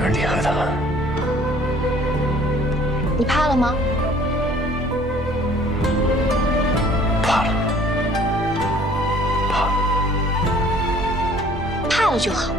脆弱，你这个女人厉害的很。你怕了吗？怕了，怕了。怕了就好。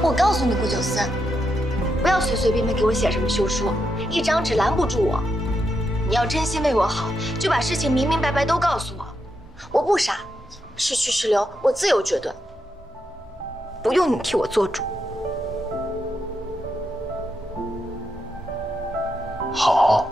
我告诉你，顾九思，不要随随便便给我写什么休书，一张纸拦不住我。你要真心为我好，就把事情明明白白都告诉我。我不傻，是去是留，我自有决断，不用你替我做主。好。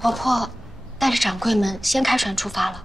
婆婆带着掌柜们先开船出发了，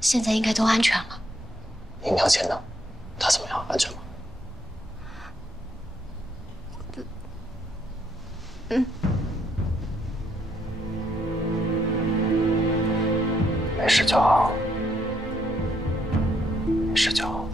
现在应该都安全了。你娘亲呢？她怎么样？安全吗？嗯。没事就好，没事就好。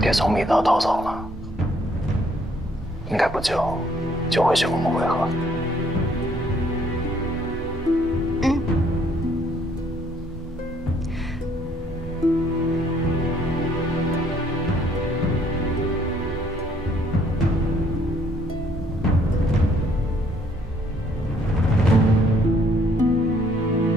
爹从密道逃走了，应该不久就会去我们会合。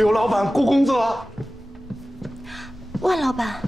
刘老板，顾公子，万老板，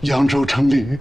扬州城里，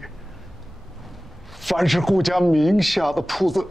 凡是顾家名下的铺子，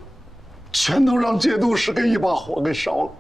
全都让节度使给一把火给烧了。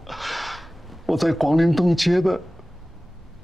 我在广陵东街的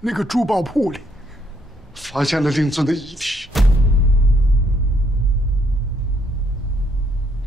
那个珠宝铺里，发现了令尊的遗体。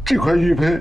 这块玉佩。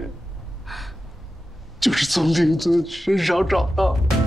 就是从令尊身上找到的。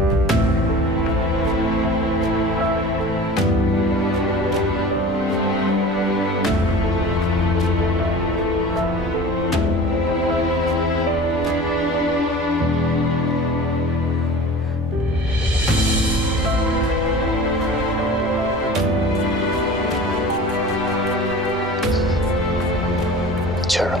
确认了。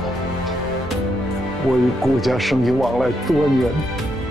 我与顾家生意往来多年，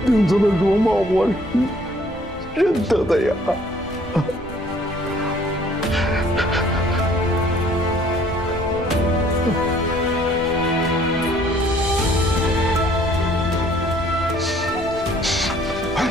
令尊的容貌我是认得的呀。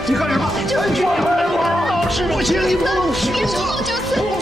你干什么？放开我！老师不行，你不能别说了，九思。公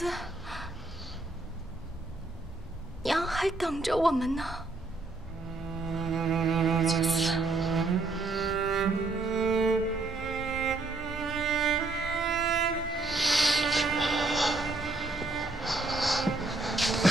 思，娘还等着我们呢。九思。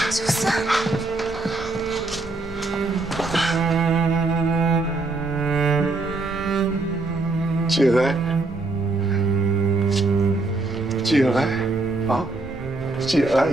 九思。节哀，节哀，啊，起来